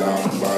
guys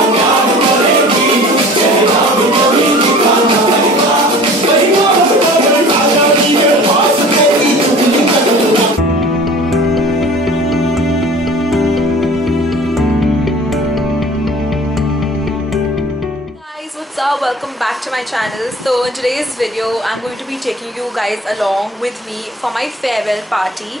welcome back to my channel. So in today's video i'm going to be taking you guys along with me for my farewell party.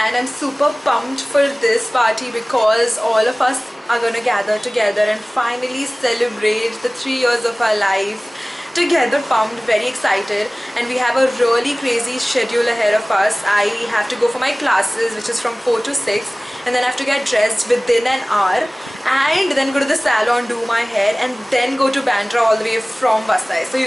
And i'm super pumped for this party because all of us are going to gather together and finally celebrate the three years of our life together pumped very excited and we have a really crazy schedule ahead of us. I have to go for my classes which is from 4 to 6 and then I have to get dressed within an hour and then go to the salon do my hair and then go to Bandra all the way from Vasai. So you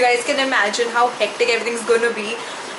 guys can imagine how hectic everything's gonna be.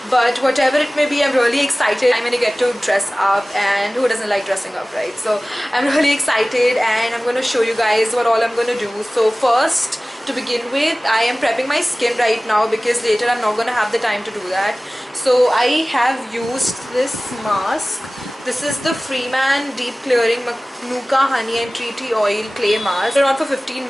But whatever it may be I'm really excited. I'm gonna get to dress up and who doesn't like dressing up right? So I'm really excited and I'm gonna show you guys what all I'm gonna do. So first to begin with I am prepping my skin right now because later I'm not gonna have the time to do that. So I have used this mask this is the Freeman Deep Clearing Manuka Honey and Tree Tea Oil Clay Mask. It's on for 15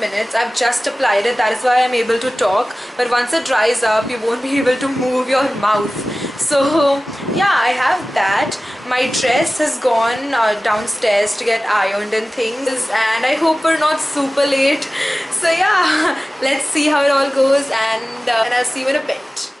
minutes. I've just applied it. That is why I'm able to talk. But once it dries up, you won't be able to move your mouth. So yeah, I have that. My dress has gone uh, downstairs to get ironed and things. And I hope we're not super late. So yeah, let's see how it all goes. And, uh, and I'll see you in a bit.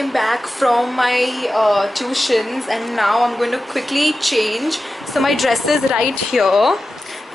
Came back from my uh, tuitions and now I'm going to quickly change. So my dress is right here.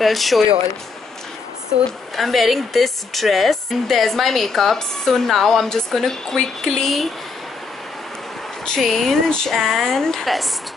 I'll show you all. So I'm wearing this dress and there's my makeup. So now I'm just going to quickly change and rest.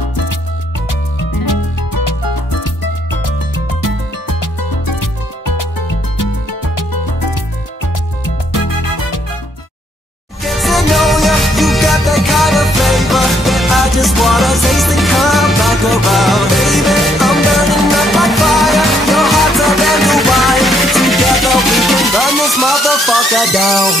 Down.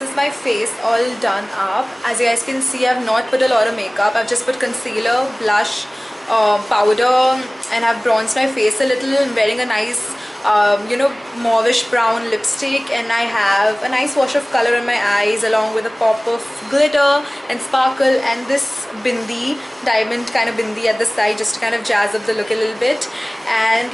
This is my face all done up. As you guys can see, I've not put a lot of makeup. I've just put concealer, blush, uh, powder and I've bronzed my face a little. I'm wearing a nice, um, you know, mauvish brown lipstick and I have a nice wash of color in my eyes along with a pop of glitter and sparkle and this bindi, diamond kind of bindi at the side just to kind of jazz up the look a little bit. And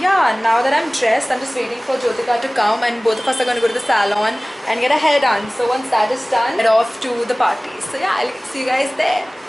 yeah, now that I'm dressed, I'm just waiting for Jyotika to come and both of us are going to go to the salon and get a hair done. So once that is done, head off to the party. So yeah, I'll see you guys there.